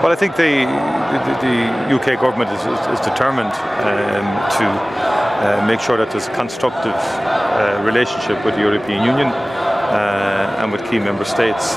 Well, I think the, the, the UK government is, is, is determined um, to uh, make sure that there's a constructive uh, relationship with the European Union uh, and with key member states,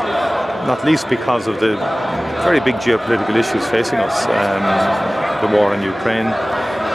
not least because of the very big geopolitical issues facing us um, the war in Ukraine,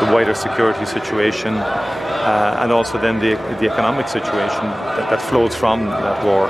the wider security situation, uh, and also then the, the economic situation that, that flows from that war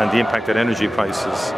and the impact that energy prices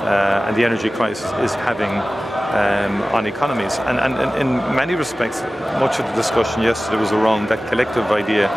uh, and the energy crisis is having um, on economies. And, and, and, in many respects, much of the discussion yesterday was around that collective idea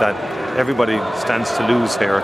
that everybody stands to lose here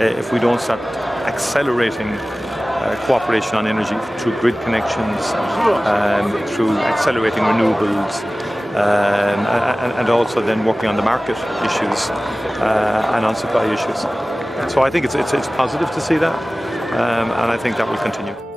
if we don't start accelerating uh, cooperation on energy through grid connections, um, through accelerating renewables, um, and, and, also then working on the market issues uh, and on supply issues. So I think it's, it's, it's positive to see that, um, and I think that will continue.